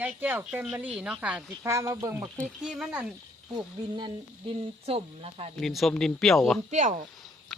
ยายแก้วแฟมิลี่เนาะค่ะสิพามาเบิ่งบักพริกที่มันอันปลูกดินอันดินส้มนะคะดินส้มดินเปรี้ยวดิวะ นเปรี้ยว อะ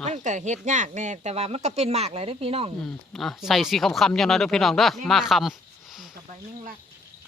มันก็เฮ็ดยากแน่แต่ว่ามันก็เป็นหมากเลยเด้อพี่น้อง อืมอะใส่สีคำๆจังหน่อยเด้อพี่น้องเด้อมาคนี่กับใบแมงลัก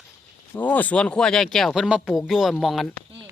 ำโอ้สวนขั้วยายแก้วเพิ่นมาปลูกอยู่หมองกันนี่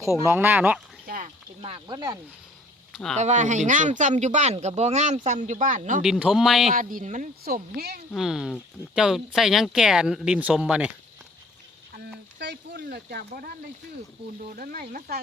โคกน้องหน้าเนาะจ้าเป็นหมากเบิดแล้วนี่ อะแต่ว่าปลูกให้ดินงามส้ซ้ำอยู่บ้านก็บ่งามซ้ำอยู่บ้านเนาะดินถมไหมว่าดินมันส้มแห้งอืมเจ้าใส่หยังแก่ดินสมบ่เนี่ยอันใส่ปุ้นแล้วจ้าบ่ทันได้ซื้อปูนโดได้ไหมมาใส่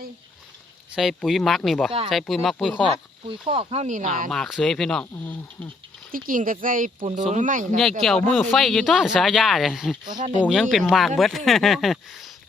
ใส่ปุ๋ยหมักนี่บ่จ้าใส่ปุ๋ยหมักปุ๋ยคอกปุ๋ยคอกเฮานี่อ่าล่ะหมากสวยพี่น้องอืมอืมที่จริงก็ใส่ปูนโดสมได้ไหมนะยายแก้วมือไฟอยู่ตัวสายาเนี่ย บ่ทันได้ปลูกหยังเป็นหมากเบิดบ่ทันได้ซื้อเนาะ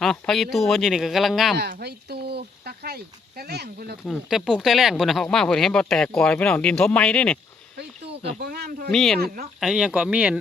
เอาพระอีตูวันนี้นี่ก็กำลังงามจ้ะไฟตูตะไคร้กระแลงพุ่นละอืมแต่ปลูกแต่แรงพุ่นน่ะออกมาพุ่นเห็นบ่แตกกอเลยพี่น้องดินถมไหมเด้นี่ ไฟตูกับบ่งามเท่ามีอันบ้านเนาะอันนี้ยังก็มีอัน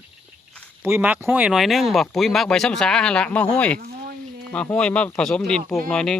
ปุ๋ยหมักห้อยหน่อยนึงบ่ปุ๋ยหมักใบซ้ำสาหั่นละมาห้อย มาห้อยเลยมาห้อยมาผสมดินปลูกหน่อยนึง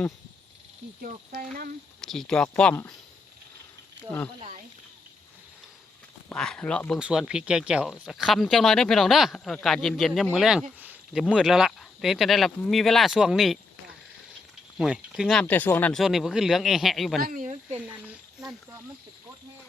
ขี่จอกใส่น้ขี่จอกพร้อมำจอกก็หลายไปเลาะเบิ่งสวนพริกแก้วแก้วคำจังหน่อยเด้อพี่น้องเด้ออากาศเย็นๆยามมื้อแรงจะมืดแล้วล่ะ แต่จะได้ละมีเวลาช่วงนี้ห่วยคืองามแต่ช่วงนั้นช่วงนี้บ่คือเหลืองแอะแหะอยู่บัดตั้นี้งนี้มันเป็นอันนั่นตัวมันเป็นกดแห้ง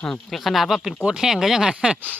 อ่าแต่ขนาดว่าเป็นกรดแห้งก็ยังไง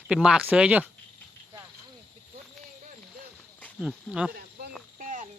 เป็นหมากเสยอยู่จ้ะอันนี้เป็นกดแห้งเด้อนี่เด้ออืมเอาเบิ่งแต่อัน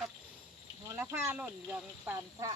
กับโหระพาหล่นเหลืองปานพระ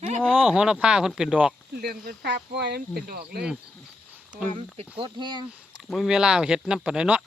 โอ้โหระพาคนเป็นดอกเหลืองเป็นพระปล่อยมันเป็นดอกเลอืยมเพราะว่ามันเป็นกดแห้ง บ่มีเวลาเฮ็ดน้ำปานใดเนาะ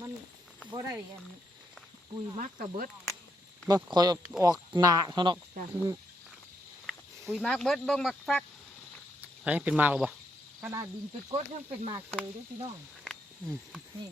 มัน บ่ได้อันปุ๋ยหมักกระเบิดเบิ่งคอยออกหน้าเท่าเนาะจ้ะอืมปุ๋ยหมักเบิดเบิ่งหมักฟักไผเป็นหมากหรือบ่ขนาดดินเป็นกดยังเป็นหมากเลยเด้อพี่น้องอืม นี่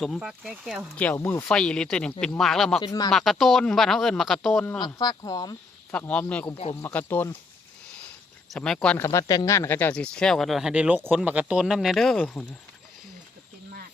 สมฟักแก้แก้ว แก้วมือไฟอีหลีตัวนี้เป็นหมากแล้วหมากเป็นหมากหมากกระโตนบ้านเฮาเอิ้นหมากกระโตนหมักฟักหอม ฝักหอมหน่อยกลมๆหมากกระโตนสมัยก่อนคำว่าแต่งงานเขาเจ้าสิแซวกันว่าให้ได้ลกขนหมากกระโตนนำแน่เด้อ นี่จะเป็นหมาก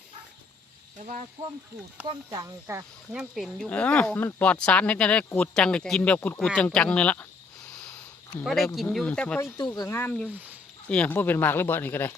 แต่ว่าความขูดความจังกะยังเป็นอยู่เอคืออเก่ามันปลอดสารให้จะได้กูดจังก็กินแบบกูดๆจังๆนี่ล่ะก็ได้กินอยู่แต่ว่าพ่ออีตู้ก็งามอยู่อีหยังบ่เป็นหมากเลยบ่นี่ก็ได้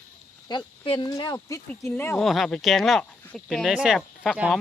จะเป็นแล้วปิดไปกินแล้วโอ้เอาไปแกงแล้วไปแกเป็นงได้ล้วแซ่บฟักหอม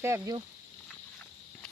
แซ่บอยู่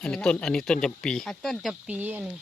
อันนี้ต้นอันนี้ต้นจำปี อันต้นจะปีอันนี้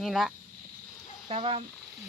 นี่ละแต่ว่า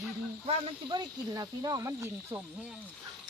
ดินว่ามันจะไม่ได้กินแล้วพี่น้องมันดินสมแห้ง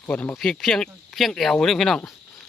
ปวดหมักพริกเพียงเพียงแอวเลยพี่น้อง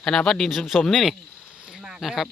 ขนาดว่าดินสมๆนี่นี่เป็นหมากนะครับ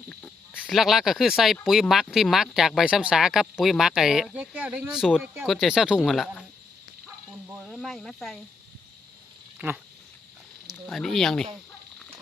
หลักๆก็คือใส่ปุ๋ยหมักที่หมักจากใบซ้ำสากับปุ๋ยหมักไอ้แล้วยายแก้วได้เงินสูตรยายแก้วก็จะเช่าทุ่งกันละปูนโบยไม้มาใส่อะอันนี้อีหยังนี่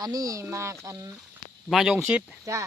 อันนี้หมากอันมายงชิดจ้า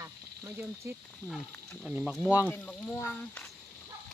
มายมชิดอืมอันนี้หมักม่วงเป็นมะม่วง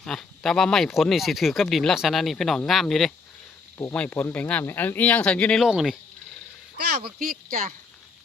อะแต่ว่าไม้ผลนี่สิถือกับดินลักษณะนี้พี่น้องงามอยู่เด้ปลูกไม้ผลไปงามนี่อันนี้ยังใส่อยู่ในโรงนี่ก้าวบักพริกจ้ะ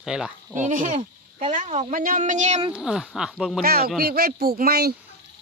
ใช่ล่ะอนี่อกนี่ตัวกำลังออกมายอมมาเยมเอออะเบิ่งมันก้าวเบิดพริมันกไว้ปลูกใหม่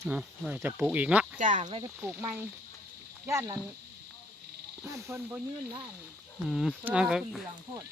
อะไว้จะปลูกอีกเนาะจ้าไว้จะปลูกใหม่ย่านนั้นย่านเพิ่นบ่ยืนนะอันนี้อืมเพราะอะว่าก็เพิ่นเหลืองโพด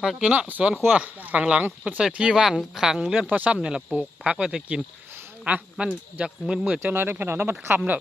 ข้างกินเนาะสวนครัวข้างหลังเพิ่นใส่ที่ว่างข้างเลื่อนพอซ้ำนี่แหละปลูกพักไว้แต่กินอะมันอยากมืดๆเจ้าน้อยได้อพี่น้องแล้วมันคำแล้ว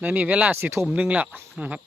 ในนี่เวลาสี่ทุ่มหนึงแล้วนะครับ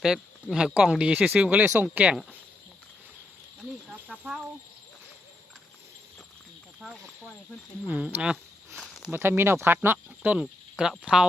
แต่ให้กล้องดีซื้อๆก็เลยส่งแกล้ง อันนี้กะกะเพราอืมกะเพรากับกล้วยเพิ่นเป็นอืมอะมาถ้ามีแนวพัดเนาะต้นกระเพรา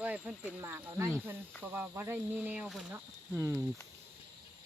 กล้วยเพิ่นเป็นหมากเอาในอืมเพิ่นเพราะว่าบ่ได้มีแนวเพิ่นเนาะอืม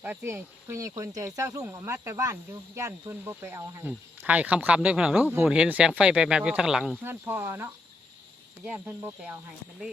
ว่าสิเพิ่นให้คนใจเศร้าทุ่งเออกมาแต่บ้านอยู่ย่านเพิ่นบ่ไปเอาให้อืม ถ่ายคำๆด้วยพี่น้องรู้ผู้เห็นแสงไฟไปแบบอยู่ทางหลังเงินพอเนาะย่านเพิ่นบ่ไปเอาให้มันเลย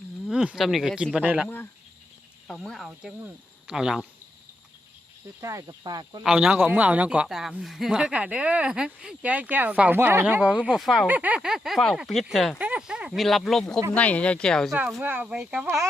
อืมจำนี่ก็กินไปได้ละเอาเมื่อเอาจักมือเอาหยัง สุดท้ายกับปากก็เอาหยังก่อนเมื่อเอาหยังก่อนติดตามเมื่อเด้อค่ะเด้อยายแก้วเฝ้าเมื่อเอาหยังก็คือบ่เฝ้าเฝ้าปิดเถอะมีรับลมคมในยายแก้วสิเฝ้าเมื่อเอาไปกะเพรา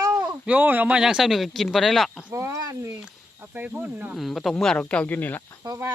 โยเอามาหยังซ้ำนี่ก็กินไปได้ละบ่อันนี้เอาไปพุ่นเนาะอืมบ่ต้องเมื่อดอกเจ้าอยู่นี่ละเพราะว่า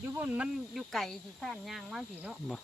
อยู่พุ่นมันอยู่ไกลที่ท่านย่างมาพี่เนาะบ่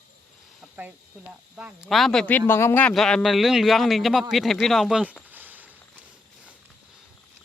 เอาไปพุ่นละบ้านป้าไปปิดหมองงามๆตัวอันมันเรื่องเหลืองๆนี่จะมาปิดให้พี่น้องเบิ่ง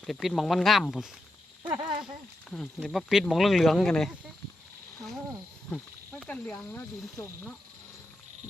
ไปปิดหมองมันงามพุ่นอืม เดี๋ยวมาปิดหมองเรื่องเหลืองๆกันเลยเอามันก็เหลืองเนาะดินสมเนาะ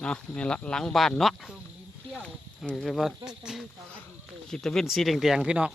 อะนี่ละหลังบ้านเนาะสมดินเปรี้ยวอืมเดี๋ยวว่าก็จะมีสวัสดีเกิดขีดตะเวนสีแดงๆพี่น้อง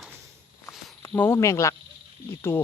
โมแมงหลักอีตู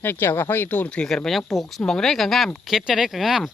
ไอ้แก้วกับพ่ออีตูถือกันไปยังปลูกหมองได้ก็งามเข็ดจะได้ก็งามจ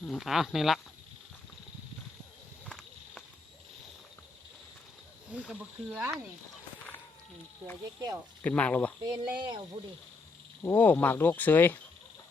อืมอะนี่ละนี่กระบะเขือนี่นี่ เขือเจ๊แก้วเป็นหมากแล้วบ่เป็นแล้วผู้ดิโอ้หมากดอกเสย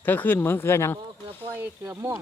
เธอขึ้นเหมือนเขือหยังบ่เขือปล่อยเขือม่วง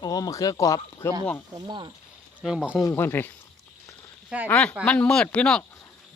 โอ้มะเขือกรอบเขือม่วงเขือม่วงเรื่องบักฮุงเพิ่นพี่ใช่อะฝากมันมืดพี่น้อง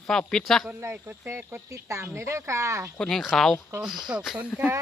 เฝ้าปิดซะกดไลค์กดแชร์กดติดตามเลยเด้อค่ะคนแห่งขาว ขอบขอบคุณค่ะ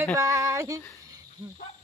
บ๊ายบาย